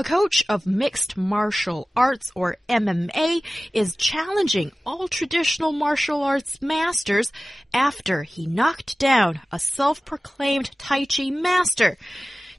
A coach of mixed martial arts or MMA is challenging all traditional martial arts masters after he knocked down a self-proclaimed Tai Chi master.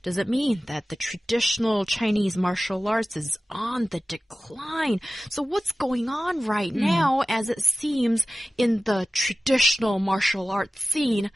Does it mean that the traditional Chinese martial arts is on the decline? So what's going on right mm. now as it seems in the traditional martial arts scene?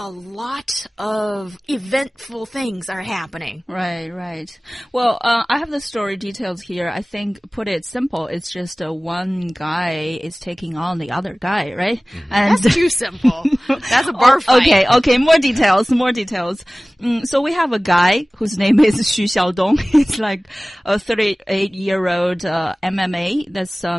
A lot of eventful things are happening. Right, right. Well, uh, I have the story details here. I think, put it simple, it's just uh, one guy is taking on the other guy, right? Mm -hmm. And That's too simple. That's a bar fight. Okay, okay. More details, more details. Mm, so we have a guy whose name is Xu Xiaodong. He's like a 38 year old uh, MMA, that's uh,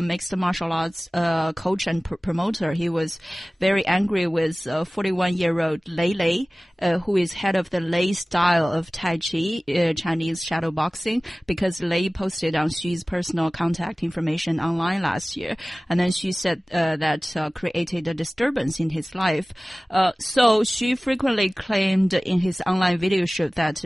mixed martial arts uh, coach and pr promoter. He was very angry with a 41 year old Lei Lei, uh, who is head of the Lei style of Tai Chi, uh, Chinese shadow boxing, because Lei posted on Xu's personal contact information online last year. And then she said uh, that uh, created a disturbance in his life. Uh, so Xu frequently claimed in his online video shoot that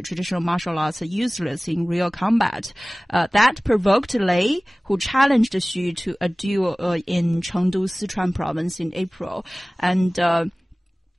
traditional martial arts are useless in real combat. Uh, that provoked Lei, who challenged Xu to a duel in Chengdu, Sichuan province in April. And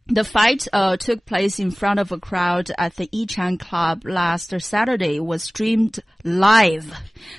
the fight uh, took place in front of a crowd at the Yichang Club last Saturday. Was streamed live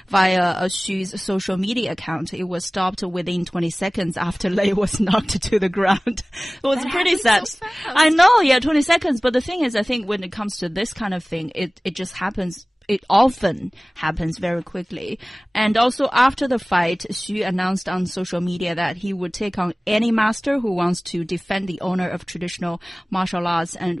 via Xu's social media account. It was stopped within 20 seconds after Lei was knocked to the ground. it was that pretty sad. So I know, yeah, 20 seconds. But the thing is, I think when it comes to this kind of thing, it, it just happens it often happens very quickly. And also after the fight, Xu announced on social media that he would take on any master who wants to defend the honor of traditional martial arts and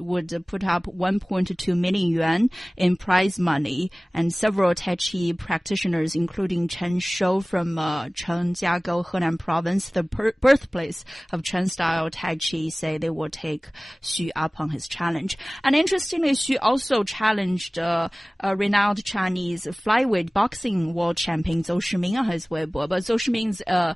would put up 1.2 million yuan in prize money. And several Tai Chi practitioners, including Chen Shou from uh, Chenjiagou, Henan province, the birthplace of Chen style Tai Chi, say they will take Xu up on his challenge. And interestingly, Xu also challenged uh, uh, renowned Chinese flyweight boxing world champion Zou Shiming on his Weibo. But Zou Shiming's, uh,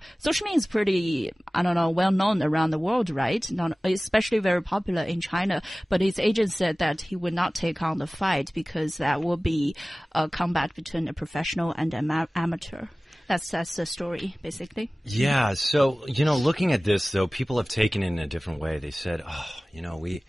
Zou Shiming is pretty, I don't know, well known around the world, right? Not, especially very popular in China. But his agent said that he would not take on the fight because that will be a combat between a professional and an amateur. That's that's the story, basically. Yeah. So you know, looking at this though, people have taken it in a different way. They said, "Oh, you know, we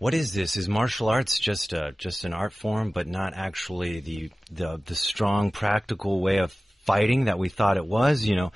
what is this? Is martial arts just a just an art form, but not actually the the the strong practical way of fighting that we thought it was? You know,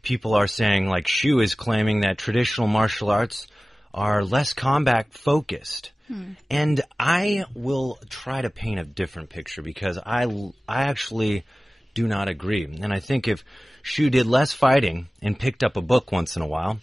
people are saying like Xu is claiming that traditional martial arts are less combat focused. Hmm. And I will try to paint a different picture because I, I actually do not agree. And I think if Xu did less fighting and picked up a book once in a while,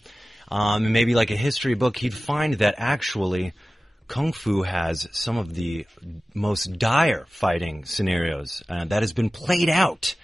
um, maybe like a history book, he'd find that actually Kung Fu has some of the most dire fighting scenarios uh, that has been played out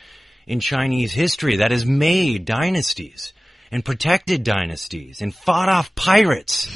in Chinese history that has made dynasties and protected dynasties and fought off pirates.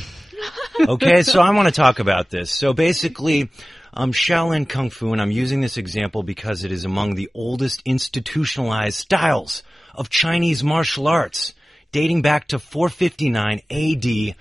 okay, so I want to talk about this. So basically, um, Shaolin Kung Fu, and I'm using this example because it is among the oldest institutionalized styles of Chinese martial arts, dating back to 459 AD,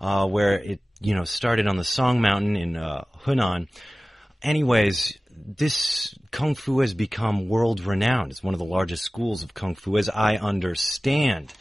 uh, where it you know, started on the Song Mountain in uh, Hunan. Anyways, this kung fu has become world renowned. It's one of the largest schools of kung fu, as I understand.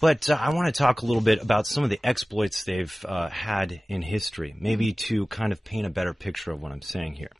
But uh, I want to talk a little bit about some of the exploits they've uh, had in history, maybe to kind of paint a better picture of what I'm saying here.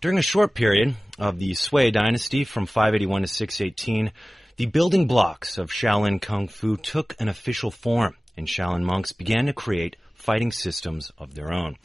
During a short period of the Sui dynasty from 581 to 618, the building blocks of Shaolin Kung Fu took an official form, and Shaolin monks began to create fighting systems of their own.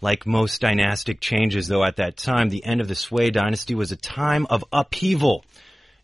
Like most dynastic changes, though, at that time, the end of the Sui dynasty was a time of upheaval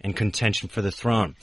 and contention for the throne.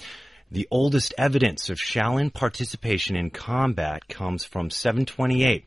The oldest evidence of Shaolin participation in combat comes from 728,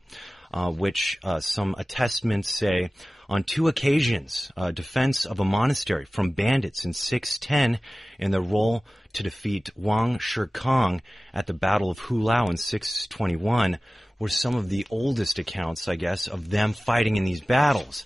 uh, which uh, some attestments say on two occasions, uh, defense of a monastery from bandits in 610 in their role to defeat Wang Shikang at the Battle of Hulao in 621 were some of the oldest accounts, I guess, of them fighting in these battles.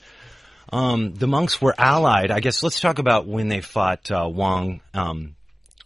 Um, the monks were allied. I guess let's talk about when they fought uh, Wang um,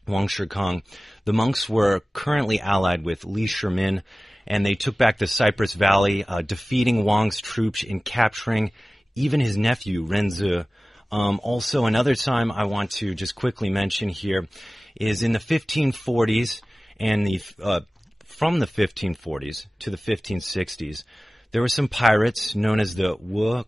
Wang Shikang. The monks were currently allied with Li Shimin, and they took back the Cypress Valley, uh, defeating Wang's troops and capturing even his nephew Renzi. Um, also, another time I want to just quickly mention here is in the 1540s and the uh, from the 1540s to the 1560s, there were some pirates known as the Wu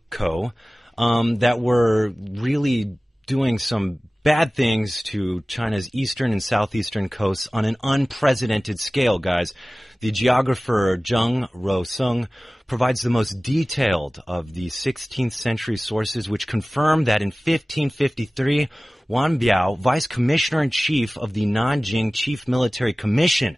Ko um, that were really doing some bad things to China's eastern and southeastern coasts on an unprecedented scale, guys. The geographer Zheng Ruozeng provides the most detailed of the 16th century sources, which confirm that in 1553, Wan Biao, vice commissioner in chief of the Nanjing Chief Military Commission,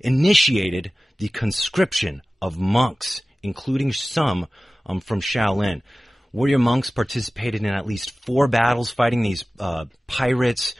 initiated the conscription of monks, including some um, from Shaolin. Warrior monks participated in at least four battles fighting these uh, pirates.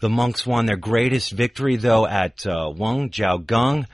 The monks won their greatest victory, though, at uh, Wang Jiaogang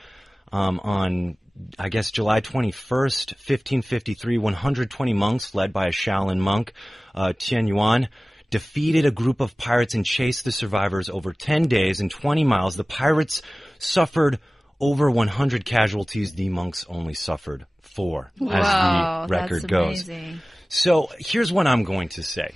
um, on, I guess, July 21st, 1553. 120 monks, led by a Shaolin monk, uh, Tian Yuan, defeated a group of pirates and chased the survivors over 10 days and 20 miles. The pirates suffered over 100 casualties. The monks only suffered four, Wow, as the record that's goes. amazing. So here's what I'm going to say.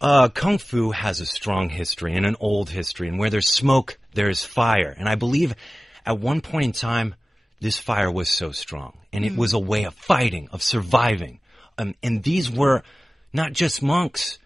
Uh, Kung Fu has a strong history and an old history, and where there's smoke, there's fire. And I believe at one point in time, this fire was so strong, and it was a way of fighting, of surviving. Um, and these were not just monks.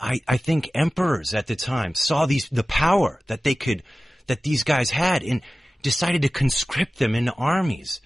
I, I think emperors at the time saw these the power that they could that these guys had and decided to conscript them into armies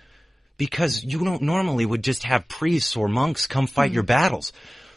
because you don't normally would just have priests or monks come fight your battles.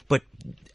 But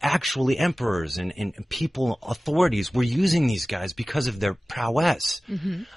actually emperors and, and people, authorities were using these guys because of their prowess.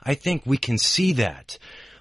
I think we can see that.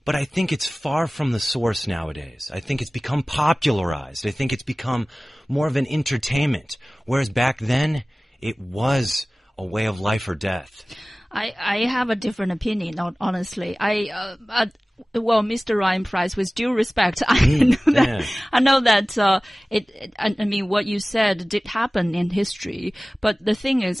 But I think it's far from the source nowadays. I think it's become popularized. I think it's become more of an entertainment. Whereas back then, it was a way of life or death. I, I have a different opinion, hon- honestly. I, uh, uh, well, Mr. Ryan Price, with due respect, I know that, yeah. I know that, uh, it, it- I, I mean, what you said did happen in history. But the thing is,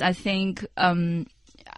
I think, um,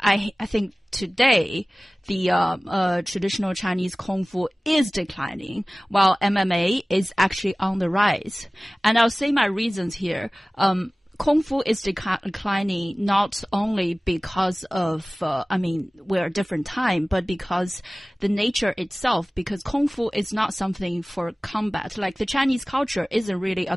I, I think today the uh, uh, traditional Chinese kung fu is declining, while MMA is actually on the rise. And I'll say my reasons here. Um, Kung Fu is declining not only because of, uh, I mean, we're a different time, but because the nature itself, because Kung Fu is not something for combat. Like the Chinese culture isn't really a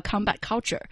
combat culture.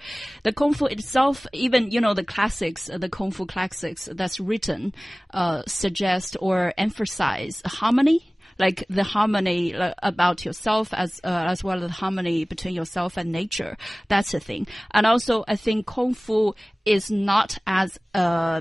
The Kung Fu itself, even, you know, the classics, the Kung Fu classics that's written, uh, suggest or emphasize harmony like the harmony about yourself as uh, as well as the harmony between yourself and nature. That's the thing. And also, I think kung fu is not as uh,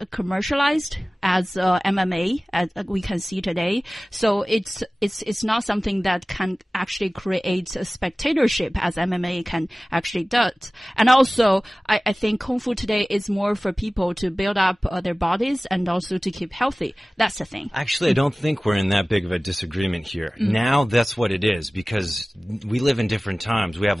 commercialized as uh, MMA as uh, we can see today. So it's it's it's not something that can actually create a spectatorship as MMA can actually does. And also, I, I think kung fu today is more for people to build up uh, their bodies and also to keep healthy. That's the thing. Actually, I don't think we're in that big of a disagreement here. Now that's what it is because we live in different times. We have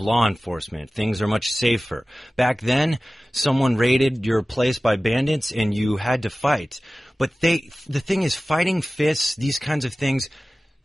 law enforcement. Things are much safer. Back then, someone raided your place by bandits and you had to fight. But they, the thing is, fighting fists, these kinds of things,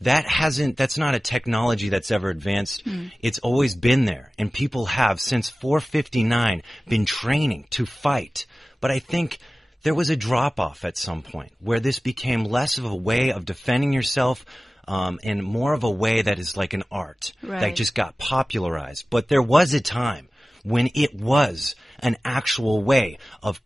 that hasn't, that's not a technology that's ever advanced. It's always been there. And people have, since 459, been training to fight. But I think there was a drop off at some point where this became less of a way of defending yourself um, and more of a way that is like an art that just got popularized. But there was a time when it was an actual way of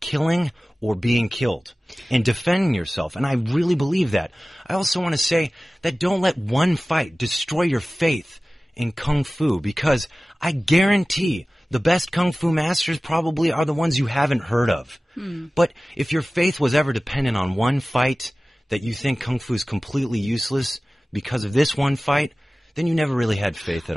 killing or being killed and defending yourself. And I really believe that. I also want to say that don't let one fight destroy your faith in Kung Fu because I guarantee the best Kung Fu masters probably are the ones you haven't heard of. Hmm. But if your faith was ever dependent on one fight that you think Kung Fu is completely useless because of this one fight, then you never really had faith at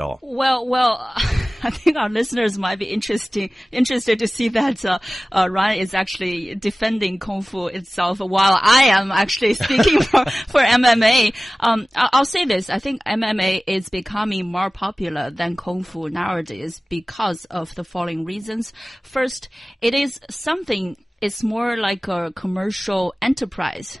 all. Well, well, I think our listeners might be interesting interested to see that uh, uh, Ryan is actually defending kung fu itself, while I am actually speaking for for MMA. Um, I'll say this: I think MMA is becoming more popular than kung fu nowadays because of the following reasons. First, it is something. It's more like a commercial enterprise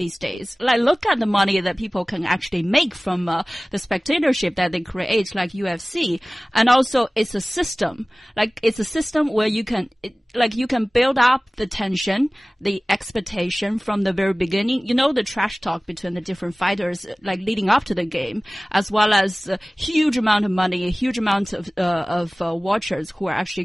these days. Like, look at the money that people can actually make from uh, the spectatorship that they create, like UFC. And also, it's a system. Like, it's a system where you can, it, like, you can build up the tension, the expectation from the very beginning. You know, the trash talk between the different fighters, like, leading up to the game, as well as a huge amount of money, a huge amount of, uh, of uh, watchers who are actually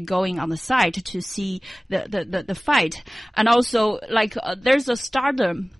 going on the site to see the, the, the, the fight. And also, like, uh, there's a stardom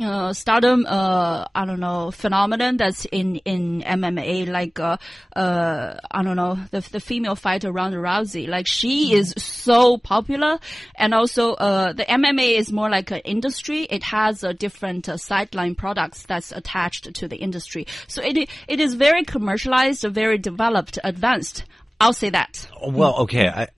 uh, stardom, uh, I don't know, phenomenon that's in, in MMA, like, uh, uh, I don't know, the, the female fighter Ronda Rousey, like, she is so popular. And also, uh, the MMA is more like an industry. It has uh, different uh, sideline products that's attached to the industry. So it, it is very commercialized, very developed, advanced. I'll say that. Well, okay. I,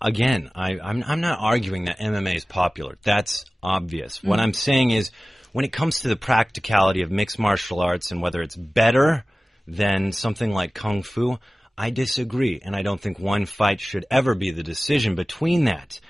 again, I, I'm I'm not arguing that MMA is popular. That's obvious. What I'm saying is, when it comes to the practicality of mixed martial arts and whether it's better than something like kung fu, I disagree, and I don't think one fight should ever be the decision between that.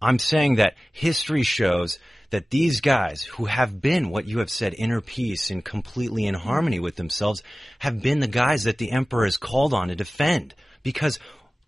I'm saying that history shows that these guys who have been what you have said inner peace and completely in harmony with themselves have been the guys that the emperor has called on to defend because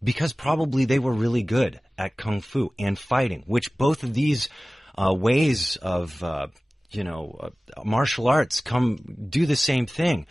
because probably they were really good at kung fu and fighting which both of these uh, ways of uh, you know uh, martial arts come do the same thing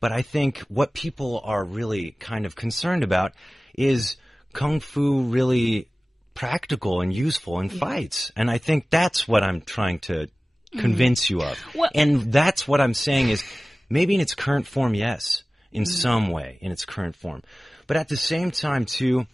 but I think what people are really kind of concerned about is kung fu really practical and useful in fights. And I think that's what I'm trying to convince you of. Well- and that's what I'm saying is maybe in its current form, yes, in some way in its current form. But at the same time, too,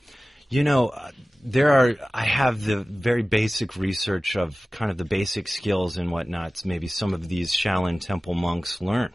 you know, uh, there are, I have the very basic research of kind of the basic skills and whatnots maybe some of these Shaolin Temple monks learn.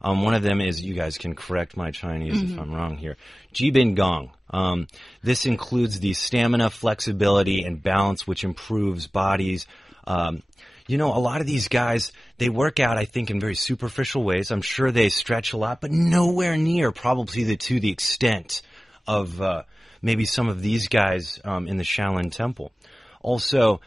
Um, one of them is, you guys can correct my Chinese if I'm wrong here, Jiben Gong. Um, this includes the stamina, flexibility, and balance, which improves bodies. Um, you know, a lot of these guys, they work out, I think, in very superficial ways. I'm sure they stretch a lot, but nowhere near probably the, to the extent of uh, maybe some of these guys um, in the Shaolin Temple. Also,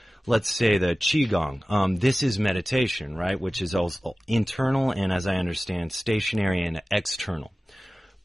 let's say the Qigong. Um, this is meditation, right? Which is also internal and, as I understand, stationary and external.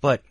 But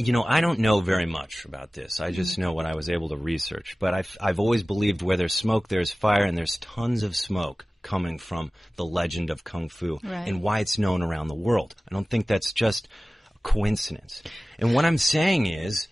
you know, I don't know very much about this. I just know what I was able to research. But I've, I've always believed where there's smoke, there's fire, and there's tons of smoke coming from the legend of Kung Fu Right. and why it's known around the world. I don't think that's just a coincidence. And what I'm saying is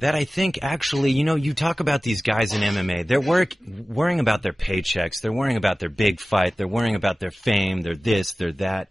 that I think actually, you know, you talk about these guys in MMA, they're work, worrying about their paychecks, they're worrying about their big fight, they're worrying about their fame, they're this, they're that.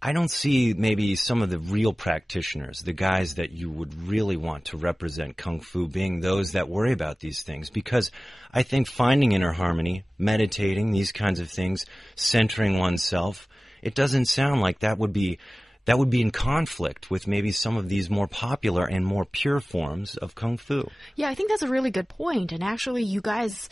I don't see maybe some of the real practitioners, the guys that you would really want to represent Kung Fu being those that worry about these things. Because I think finding inner harmony, meditating, these kinds of things, centering oneself, it doesn't sound like that would be that would be in conflict with maybe some of these more popular and more pure forms of Kung Fu. Yeah, I think that's a really good point. And actually, you guys,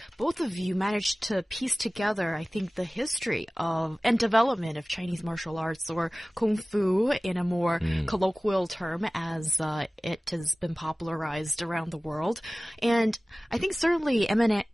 both of you, managed to piece together, I think, the history of and development of Chinese martial arts or kung fu in a more colloquial term, as uh, it has been popularized around the world. And I think certainly MN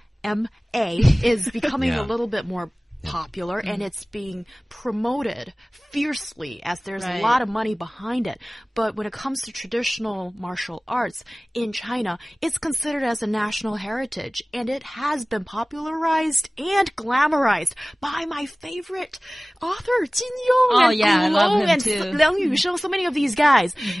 MMA is becoming Yeah. a little bit more popular and mm-hmm. it's being promoted fiercely as there's a lot of money behind it. But when it comes to traditional martial arts in China, it's considered as a national heritage and it has been popularized and glamorized by my favorite author, Jin Yong Oh, and yeah, I Gu love him and too. Liang Yusheng, so many of these guys mm-hmm.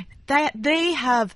that they have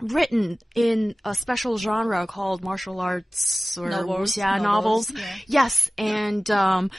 written in a special genre called martial arts or Novels, wuxia novels, novels. yeah. Yes, and um,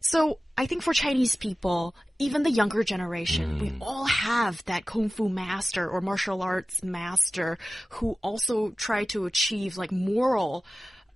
so I think for Chinese people, even the younger generation, we all have that kung fu master or martial arts master who also try to achieve like moral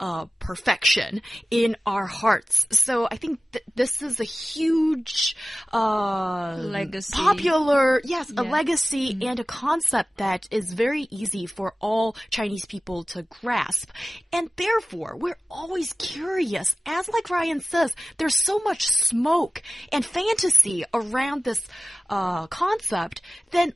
uh, perfection in our hearts. So I think th this is a huge uh, Legacy. popular, yes, a Yeah. legacy and a concept that is very easy for all Chinese people to grasp. And therefore, we're always curious. As like Ryan says, there's so much smoke and fantasy around this uh, concept. Then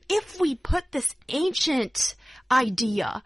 if we put this ancient idea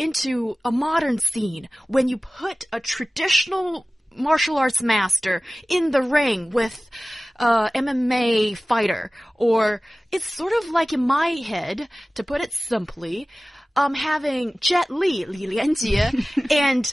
into a modern scene, when you put a traditional martial arts master in the ring with uh, MMA fighter, or it's sort of like in my head, to put it simply, um, having Jet Li, Li Lianjie, and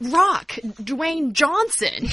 Rock, Dwayne Johnson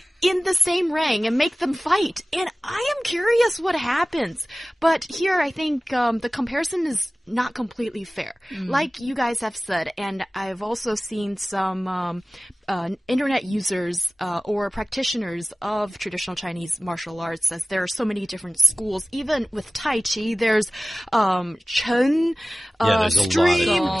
in the same ring and make them fight. And I am curious what happens. But here I think um, the comparison is not completely fair. Like you guys have said, and I've also seen some um, uh, internet users uh, or practitioners of traditional Chinese martial arts, as there are so many different schools. Even with Tai Chi, there's um, Chen uh, Yeah, there's a lot of stream, different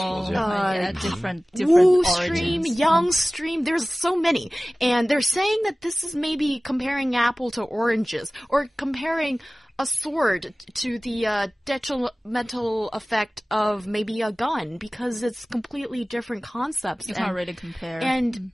schools, yeah. Uh, yeah, different different Wu origins. stream, Young stream. There's so many, and they're saying that this is maybe comparing apple to oranges, or comparing a sword to the uh, detrimental effect of maybe a gun, because it's completely different concepts. You and- can't really compare. and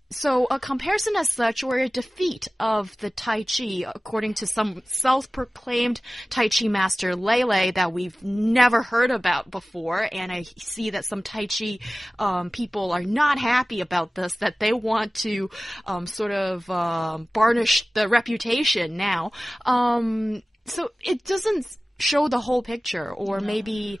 so a comparison as such, or a defeat of the Tai Chi, according to some self-proclaimed Tai Chi master Lele that we've never heard about before, and I see that some Tai Chi um, people are not happy about this, that they want to um, sort of um, varnish the reputation now. Um, so it doesn't show the whole picture, or maybe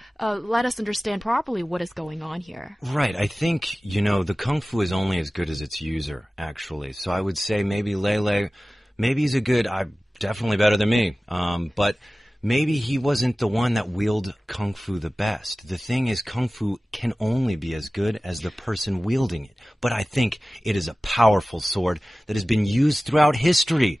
uh, let us understand properly what is going on here. Right. I think, you know, the Kung Fu is only as good as its user, actually. So I would say maybe Lele, maybe he's a good, I definitely better than me. Um, but maybe he wasn't the one that wielded Kung Fu the best. The thing is, Kung Fu can only be as good as the person wielding it. But I think it is a powerful sword that has been used throughout history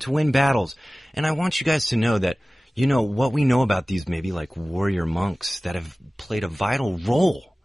to win battles. And I want you guys to know that you know, what we know about these maybe like warrior monks that have played a vital role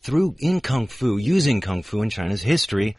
through in kung fu, using kung fu in China's history.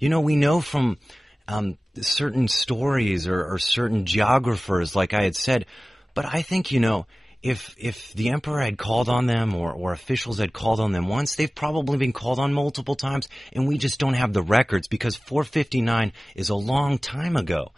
You know, we know from um, certain stories or, or certain geographers, like I had said. But I think you know, if if the emperor had called on them or or officials had called on them once, they've probably been called on multiple times, and we just don't have the records because 459 is a long time ago.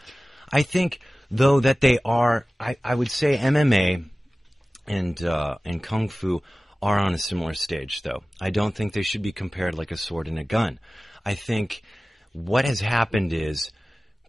I think though that they are, I, I would say MMA and uh, and kung fu are on a similar stage, though. I don't think they should be compared like a sword and a gun. I think what has happened is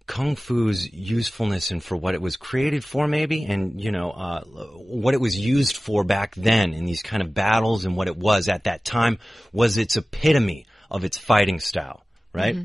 kung fu's usefulness and for what it was created for, maybe, and you know uh, what it was used for back then in these kind of battles, and what it was at that time was its epitome of its fighting style, right?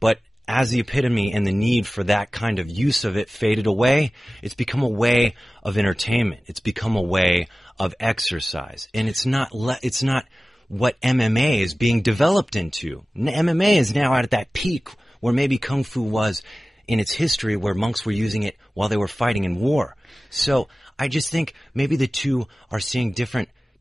But as the epitome and the need for that kind of use of it faded away, it's become a way of entertainment. It's become a way of exercise, and it's not le- it's not what MMA is being developed into. MMA is now at that peak where maybe kung fu was in its history, where monks were using it while they were fighting in war. So I just think maybe the two are seeing different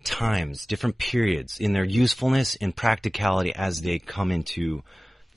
times, different periods in their usefulness and practicality as they come into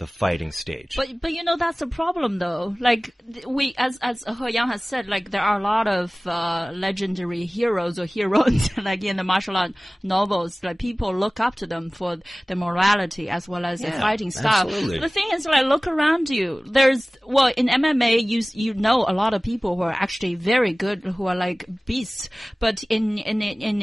the fighting stage. But but you know that's the problem though. Like we as as He Yang has said, like there are a lot of uh, legendary heroes or heroines like in the martial art novels. Like people look up to them for their morality as well as their Yeah, fighting style. absolutely. The thing is, like look around you. There's well in MMA you you know a lot of people who are actually very good who are like beasts. But in in in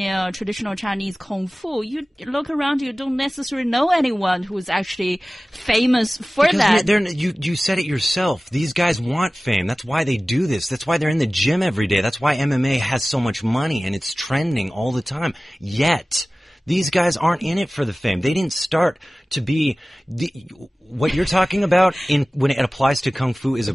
uh, traditional Chinese kung fu, you look around you don't necessarily know anyone who's actually famous for Because that. they're, they're, you, you said it yourself. These guys want fame. That's why they do this. That's why they're in the gym every day. That's why MMA has so much money and it's trending all the time. Yet, these guys aren't in it for the fame. They didn't start to be the, what you're talking about in, when it applies to Kung Fu is a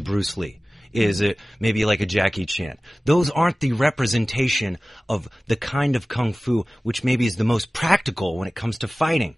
Bruce Lee. Is it maybe like a Jackie Chan? Those aren't the representation of the kind of Kung Fu which maybe is the most practical when it comes to fighting.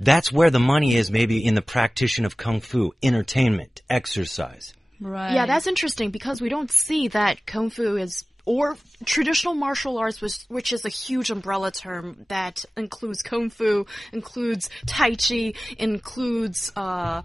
That's where the money is maybe in the practitioner of kung fu, entertainment, exercise. Right. Yeah, that's interesting because we don't see that kung fu is or traditional martial arts, which, which is a huge umbrella term that includes kung fu, includes tai chi, includes uh,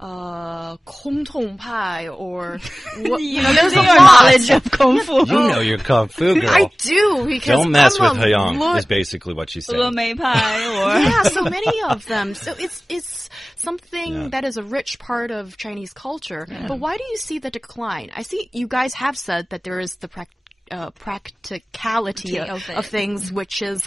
uh, kung tong pai or you know, there's a knowledge of kung fu. You know your kung fu girl. I do because don't mess I'm with Hyung is basically what she said. Pie or yeah, so many of them. So it's it's something yeah. that is a rich part of Chinese culture. Yeah. But why do you see the decline? I see you guys have said that there is the practice uh, practicality of, Of things, which is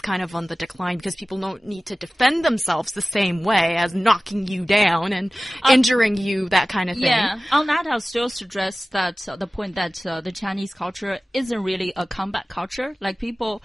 kind of on the decline because people don't need to defend themselves the same way as knocking you down and injuring you, that kind of thing. Yeah, on that, I'll still suggest that uh, the point that uh, the Chinese culture isn't really a combat culture. Like people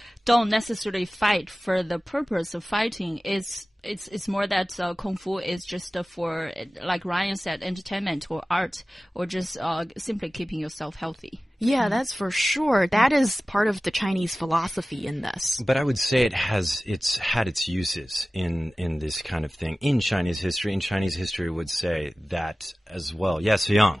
don't necessarily fight for the purpose of fighting. It's it's it's more that uh, kung fu is just uh, for, like Ryan said, entertainment or art, or just uh, simply keeping yourself healthy. Yeah, that's for sure. That is part of the Chinese philosophy in this. But I would say it has it's had its uses in in this kind of thing in Chinese history. And Chinese history would say that as well. Yes, Hyung.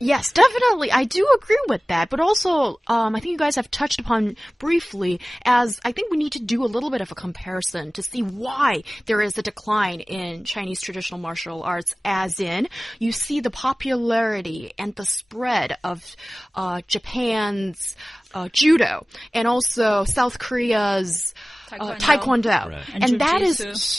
Yes, definitely. I do agree with that. But also, um, I think you guys have touched upon briefly as I think we need to do a little bit of a comparison to see why there is a decline in Chinese traditional martial arts, as in you see the popularity and the spread of uh, Japan's uh, judo and also South Korea's uh, Taekwondo. taekwondo. Right. And And that is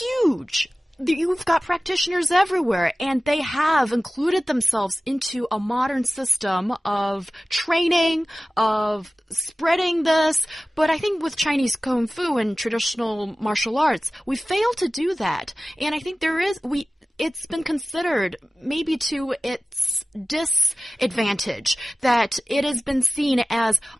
huge. You've got practitioners everywhere, and they have included themselves into a modern system of training, of spreading this. But I think with Chinese Kung Fu and traditional martial arts, we fail to do that. And I think there is, we, it's been considered maybe to its disadvantage that it has been seen as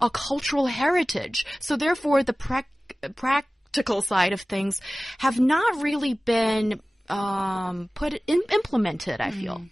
a cultural heritage. So therefore, the prac practical side of things have not really been um, put in, implemented. I feel.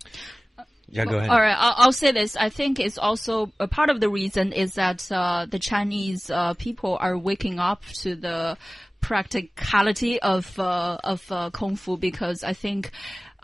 Yeah, go ahead. All right, I'll, I'll say this. I think it's also a part of the reason is that uh, the Chinese uh, people are waking up to the practicality of uh, of uh, kung fu because I think.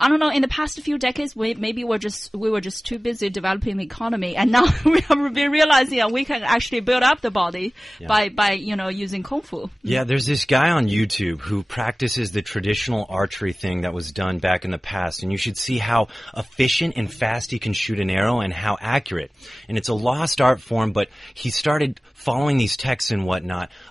I don't know. In the past few decades, we maybe we're just we were just too busy developing the economy, and now we are realizing that we can actually build up the body by by you know using kung fu. Yeah, there's this guy on YouTube who practices the traditional archery thing that was done back in the past, and you should see how efficient and fast he can shoot an arrow and how accurate. And it's a lost art form, but he started following these texts and whatnot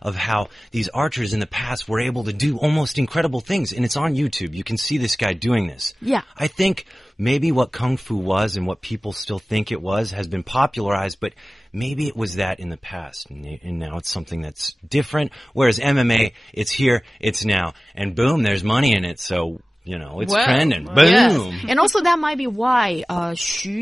of how these archers in the past were able to do almost incredible things, and it's on YouTube. You can see this guy doing this. Yeah. I think maybe what kung fu was and what people still think it was has been popularized, but maybe it was that in the past, and, and now it's something that's different. Whereas MMA, it's here, it's now, and boom, there's money in it, so you know it's Well, trending. Boom. Yes. And also that might be why uh, Xu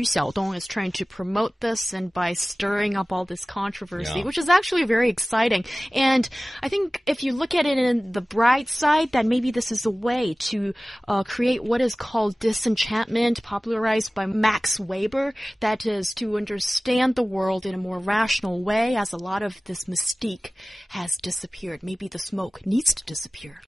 Xiaodong is trying to promote this and by stirring up all this controversy, Yeah. which is actually very exciting. And I think if you look at it in the bright side, that maybe this is a way to uh, create what is called disenchantment, popularized by Max Weber. That is to understand the world in a more rational way, as a lot of this mystique has disappeared. Maybe the smoke needs to disappear.